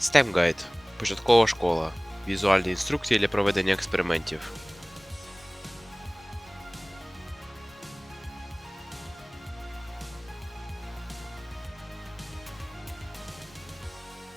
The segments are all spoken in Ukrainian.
STEM Guide – початкова школа. Візуальні інструкції для проведення експериментів.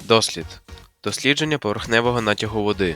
Дослід. Дослідження поверхневого натягу води.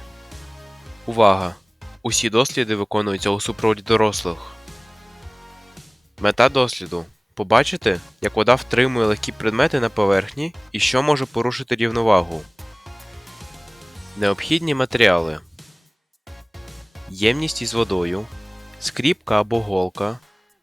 Увага! Усі досліди виконуються у супроводі дорослих. Мета досліду побачити, як вода втримує легкі предмети на поверхні і що може порушити рівновагу. Необхідні матеріали: ємність із водою, скріпка або голка,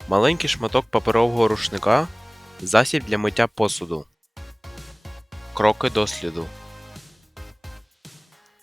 маленький шматок паперового рушника, засіб для миття посуду. Кроки досліду.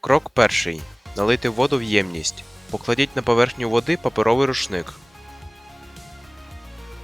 Крок перший. Налити воду в ємність. Покладіть на поверхню води паперовий рушник.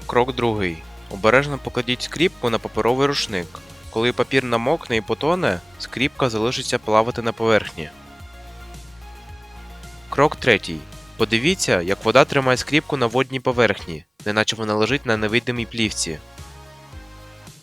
Крок другий. Обережно покладіть скріпку на паперовий рушник. Коли папір намокне і потоне, скріпка залишиться плавати на поверхні. Крок третій. Подивіться, як вода тримає скріпку на водній поверхні, неначе вона лежить на невидимій плівці.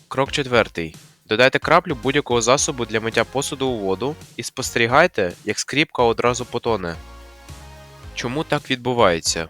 Крок четвертий. Додайте краплю будь-якого засобу для миття посуду у воду і спостерігайте, як скріпка одразу потоне. Чому так відбувається?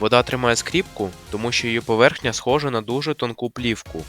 Вода тримає скріпку, тому що її поверхня схожа на дуже тонку плівку.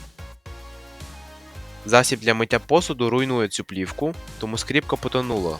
Засіб для миття посуду руйнує цю плівку, тому скріпка потонула.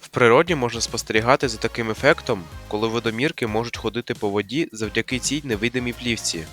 В природі можна спостерігати за таким ефектом, коли водомірки можуть ходити по воді завдяки цій невидимій плівці.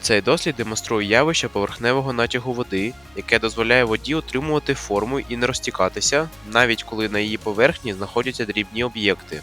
Цей дослід демонструє явище поверхневого натягу води, яке дозволяє воді отримувати форму і не розтікатися, навіть коли на її поверхні знаходяться дрібні об'єкти.